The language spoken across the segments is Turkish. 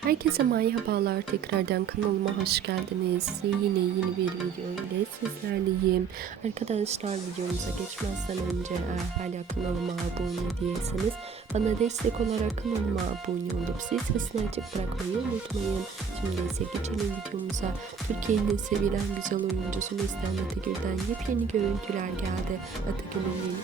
Herkese merhabalar tekrardan kanalıma hoş geldiniz. Yine yeni bir video ile sizlerleyim. Arkadaşlar videomuza geçmezden önce eğer hala kanalıma abone değilseniz bana destek olarak kanalıma abone olup sesini açık bırakmayı unutmayın. Şimdi ise geçelim videomuza. Türkiye'nin sevilen güzel oyuncusu Neslihan Atagül'den yepyeni görüntüler geldi. Atagül'ün yeni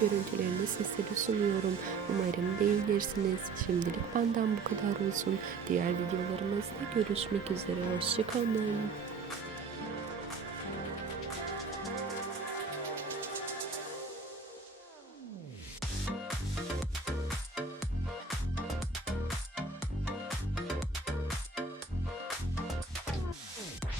görüntülerini sizlere sunuyorum. Umarım beğenirsiniz. Şimdilik benden bu kadar olsun. Diğer videolarımızda görüşmek üzere. Hoşçakalın.